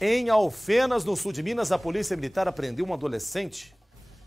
Em Alfenas, no sul de Minas, a polícia militar apreendeu um adolescente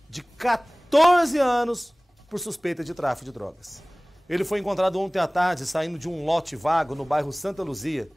de 14 anos por suspeita de tráfico de drogas. Ele foi encontrado ontem à tarde saindo de um lote vago no bairro Santa Luzia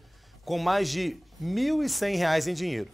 com mais de R$ 1.100 em dinheiro.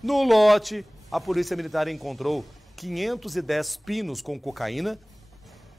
No lote, a polícia militar encontrou 510 pinos com cocaína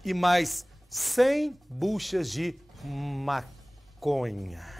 e mais 100 buchas de maconha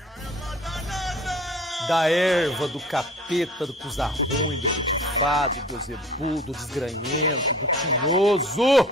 da erva, do capeta, do coisa ruim, do putifado, do zebu, do desgranhento, do tinhoso.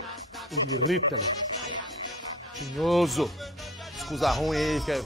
Ele irrita, né? Tinhoso. Os coisa ruim aí, que é...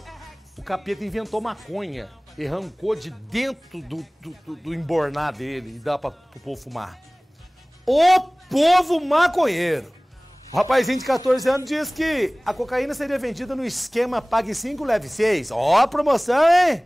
O capeta inventou maconha e arrancou de dentro do, do, do, do embornar dele e dá para o povo fumar. O povo maconheiro. O rapazinho de 14 anos diz que a cocaína seria vendida no esquema Pague 5, Leve 6. Ó, promoção, hein?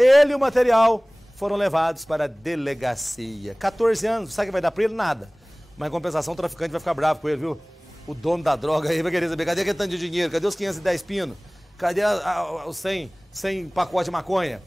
Ele e o material foram levados para a delegacia. 14 anos, sabe o que vai dar pra ele? Nada. Mas em compensação, o traficante vai ficar bravo com ele, viu? O dono da droga aí vai querer saber, cadê aquele tanto de dinheiro? Cadê os 510 pinos? Cadê os 100, 100 pacotes de maconha?